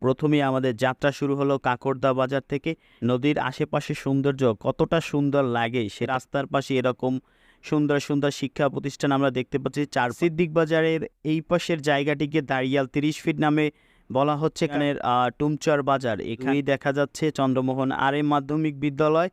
প্রথমেই আমাদের যাত্রা শুরু হলো কাকরদা বাজার থেকে। নদীর আশেপাশে সৌন্দর্য কতটা সুন্দর লাগে সে রাস্তার পাশে এরকম সুন্দর সুন্দর শিক্ষা প্রতিষ্ঠান আমরা দেখতে পাচ্ছি। চার সিদ্দিক বাজারের এই পাশের জায়গাটিকে দাঁড়িয়াল তিরিশ ফিট নামে বলা হচ্ছে। এখানে আহ, টুমচর বাজার। এখানেই দেখা যাচ্ছে চন্দ্রমোহন আর মাধ্যমিক বিদ্যালয়।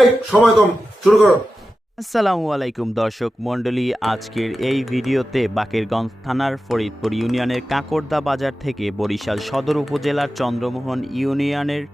এই সময় কম শুরু করো। আসসালামু আলাইকুম দর্শক মণ্ডলী, আজকের এই ভিডিওতে বাকেরগঞ্জ থানার ফরিদপুর ইউনিয়নের কাকরদা বাজার থেকে বরিশাল সদর উপজেলার চন্দ্রমোহন ইউনিয়নের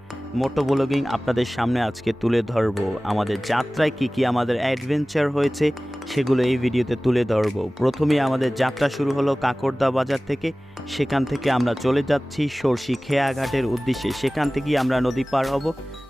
মোটো ব্লগিং আপনাদের সামনে আজকে তুলে ধরব। আমাদের যাত্রায় কি কি আমাদের অ্যাডভেঞ্চার হয়েছে সেগুলো এই ভিডিওতে তুলে ধরব। প্রথমে আমাদের যাত্রা শুরু হলো কাকরদা বাজার থেকে, সেখান থেকে আমরা চলে যাচ্ছি সরষি খেয়াঘাটের উদ্দেশ্যে। সেখান থেকেই আমরা নদী পার হব,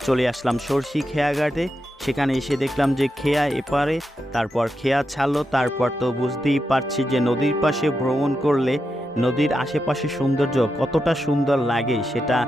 চলে আসলাম সরষি খেয়াঘাটে। সেখানে এসে দেখলাম যে খেয়া এপারে, তারপর খেয়া ছাড়লো, তারপর তো বুঝতেই পারছি যে নদীর পাশে ভ্রমণ করলে নদীর আশেপাশে সৌন্দর্য কতটা সুন্দর লাগে, সেটা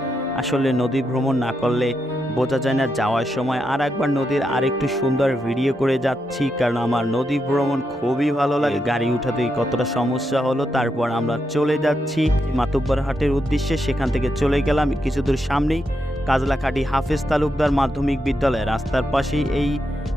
আসলে নদী ভ্রমণ না করলে বোঝা যায় না, যাওয়ার সময় আর একবার নদীর আরেকটু সুন্দর ভিডিও করে যাচ্ছি, কারণ আমার নদী ভ্রমণ খুবই ভালো লাগে। গাড়ি উঠাতে কতটা সমস্যা হলো, তারপর আমরা চলে যাচ্ছি। মাতুব্বর হাটের উদ্দেশ্যে সেখান থেকে চলে গেলাম কিছু দূর সামনেই। কাজলাকাটি হাফেজ তালুকদার মাধ্যমিক বিদ্যালয়। রাস্তার পাশেই এই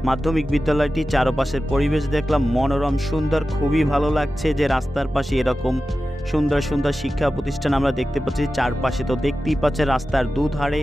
মাধ্যমিক বিদ্যালয়টি, চারপাশের পরিবেশ দেখলাম, মনোরম, সুন্দর, খুবই ভালো লাগছে যে রাস্তার পাশে এরকম সুন্দর সুন্দর শিক্ষা প্রতিষ্ঠান আমরা দেখতে পাচ্ছি। চারপাশে তো দেখতেই পাচ্ছে রাস্তার দুধারে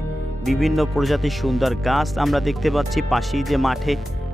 বিভিন্ন প্রজাতির সুন্দর গাছ আমরা দেখতে পাচ্ছি। পাশেই যে মাঠে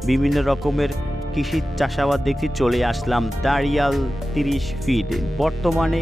বিভিন্ন রকমের কৃষি চাষাবাদ দেখছি চলে আসলাম। দাঁড়িয়াল তিরিশ ফিট। বর্তমানে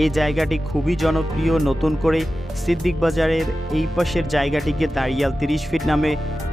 এই জায়গাটি খুবই জনপ্রিয়। নতুন করে সিদ্দিক বাজারের এই পাশের জায়গাটিকে দাঁড়িয়াল তিরিশ ফিট নামে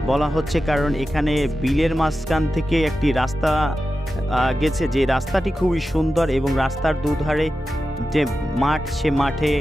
বলা হচ্ছে। কারণ এখানে বিলের মাঝখান থেকে একটি রাস্তা গেছে। যে রাস্তাটি খুবই সুন্দর এবং রাস্তার দুধারে যে মাঠ, সে মাঠে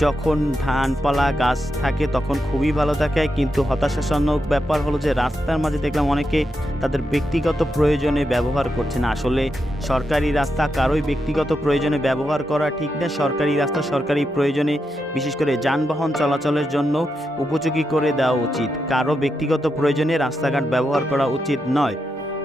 যখন ধানপালা গাছ থাকে তখন খুবই ভালো থাকে কিন্তু হতাশাজনক ব্যাপার হলো যে রাস্তার মাঝে দেখলাম অনেকে তাদের ব্যক্তিগত প্রয়োজনে ব্যবহার করছে না। আসলে সরকারি রাস্তা কারোই ব্যক্তিগত প্রয়োজনে ব্যবহার করা ঠিক না। সরকারি রাস্তা সরকারি প্রয়োজনে বিশেষ করে যানবাহন চলাচলের জন্য উপযোগী করে দেওয়া উচিত। কারও ব্যক্তিগত প্রয়োজনে রাস্তাঘাট ব্যবহার করা উচিত নয়।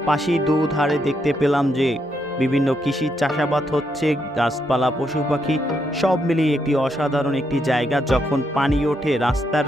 পাশেই দুধারে দেখতে পেলাম যে বিভিন্ন কৃষি চাষাবাদ হচ্ছে, গাছপালা, পশু পাখি, সব মিলিয়ে একটি অসাধারণ একটি জায়গা। যখন পানি ওঠে রাস্তার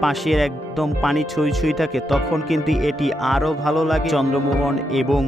পাশের একদম পানি ছুঁই ছুঁই থাকে, তখন কিন্তু এটি আরও ভালো লাগে। চন্দ্রমোহন এবং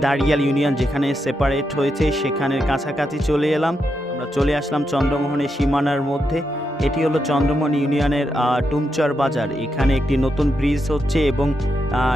দাঁড়িয়াল ইউনিয়ন যেখানে সেপারেট হয়েছে, সেখানের কাছাকাছি চলে এলাম। আমরা চলে আসলাম চন্দ্রমোহনের সীমানার মধ্যে। এটি হলো চন্দ্রমোহন ইউনিয়নের টুমচর বাজার। এখানে একটি নতুন ব্রিজ হচ্ছে এবং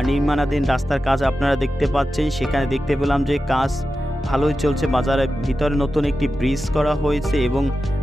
নির্মাণাধীন রাস্তার কাজ আপনারা দেখতে পাচ্ছেন। সেখানে দেখতে পেলাম যে কাজ ভালোই চলছে। বাজারের ভিতরে নতুন একটি ব্রিজ করা হয়েছে এবং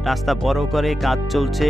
রাস্তা বড় করে কাজ চলছে।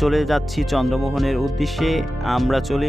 চলে যাচ্ছি চন্দ্রমোহনের উদ্দেশ্যে। আমরা চলে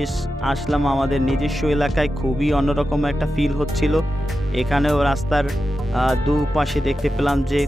আসলাম আমাদের নিজস্ব এলাকায়। খুবই অন্যরকম একটা ফিল হচ্ছিল। এখানেও রাস্তার দুপাশে দেখতে পেলাম যে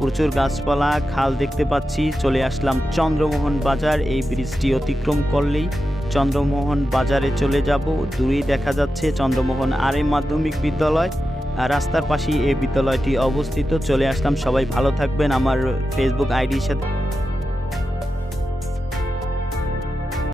প্রচুর গাছপালা, খাল দেখতে পাচ্ছি। চলে আসলাম চন্দ্রমোহন বাজার। এই ব্রিজটি অতিক্রম করলেই চন্দ্রমোহন বাজারে চলে যাব। দূরেই দেখা যাচ্ছে চন্দ্রমোহন আর মাধ্যমিক বিদ্যালয়। আর রাস্তার পাশেই এই বিদ্যালয়টি অবস্থিত। চলে আসলাম। সবাই ভালো থাকবেন। আমার ফেসবুক আইডির সাথে